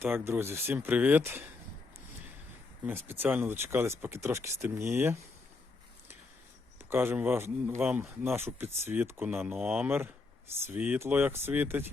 Так, друзі, всім привіт. Ми спеціально дочекались, поки трошки стемніє. Покажемо вам нашу підсвітку на номер. Світло як світить.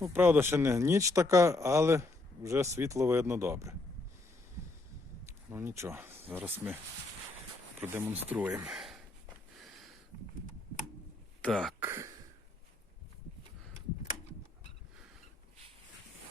Ну, правда, ще не ніч така, але вже світло видно добре. Ну нічого, зараз ми продемонструємо. Так.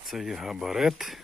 Це є габарит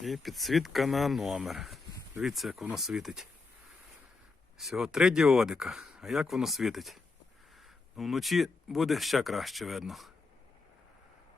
і підсвітка на номер. Дивіться, як воно світить. Всього три діодика. А як воно світить? Ну, вночі буде ще краще видно.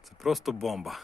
Це просто бомба.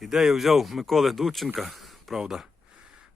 Ідею взяв Миколи Дудченка, правда.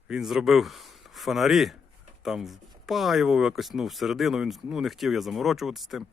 Він зробив фонарі, там впаював якось ну, всередину, він ну, не хотів я заморочуватися з тим.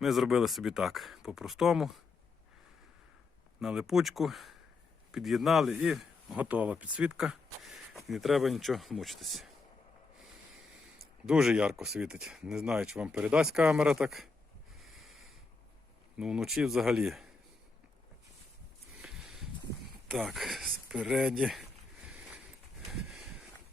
Ми зробили собі так, по-простому на липучку, під'єднали і готова підсвітка. Не треба нічого мучитися. Дуже ярко світить. Не знаю, чи вам передасть камера так. Ну, вночі взагалі. Так, спереді.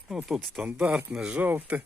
Ну, тут стандартне, жовте.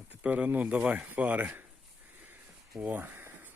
А тепер ну давай фари. О,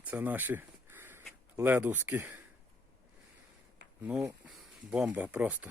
це наші ледовські. Ну, бомба просто.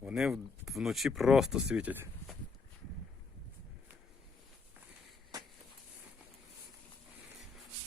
Вони вночі просто світять.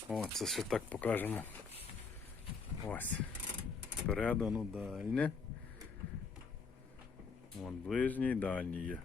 О, це ще так покажемо. Ось. Спереду, ну дальнє. Вон ближній дальній є.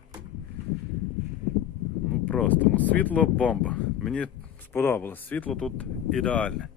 Ну просто, ну світло бомба. Мені сподобалось. Світло тут ідеальне.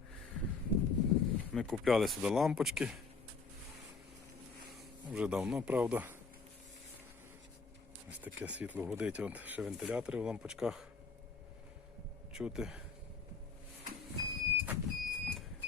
Ми купляли сюди лампочки. Вже давно, правда. Ось таке світло гудить, от ще вентилятори в лампочках чути.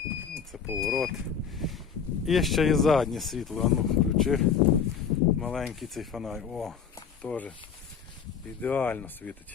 Ну, Це поворот. І ще є заднє світло. Ну, включи маленький цей фонарь. О, теж ідеально світить.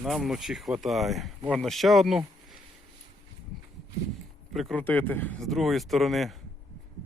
Нам вночі вистачає. Можна ще одну прикрутити з другої сторони.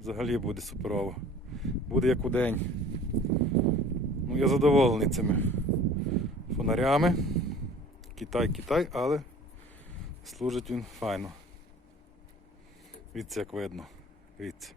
Взагалі буде суперово. Буде як у день. Ну, я задоволений цими фонарями. Китай, Китай, але служить він файно. Дивіться, як видно. Дивіться.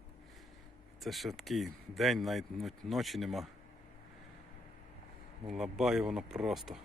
Це ще такий день, навіть ночі нема. Ну, лабає воно просто.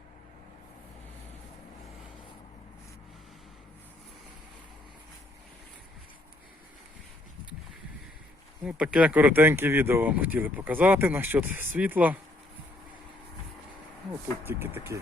Ну, таке коротеньке відео вам хотіли показати насчет світла. Ну, тут тільки такий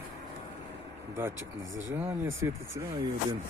датчик на зажигання світиться, а і один.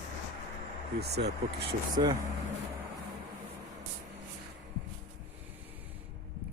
І все, поки що все.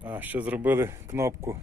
А, ще зробили кнопку,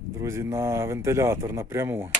друзі, на вентилятор напряму.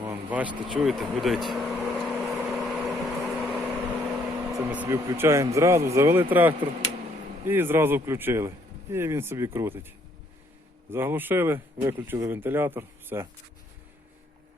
Вон, бачите, чуєте, гудить. Це ми собі включаємо зразу, завели трактор і зразу включили. І він собі крутить. Заглушили, виключили вентилятор, все.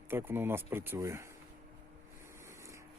Так воно у нас працює.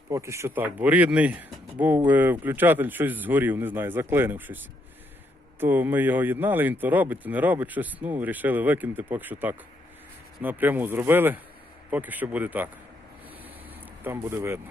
Поки що так, бо рідний був е, включатель, щось згорів, не знаю, заклинив щось. То ми його єднали, він то робить, то не робить щось. Ну, вирішили викинути, поки що так. Напряму зробили, поки що буде так. Там буде видно.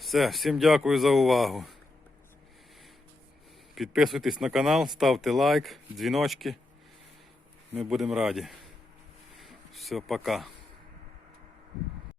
Все, всім дякую за увагу. Підписуйтесь на канал, ставте лайк, дзвіночки. Ми будемо раді. Все, пока.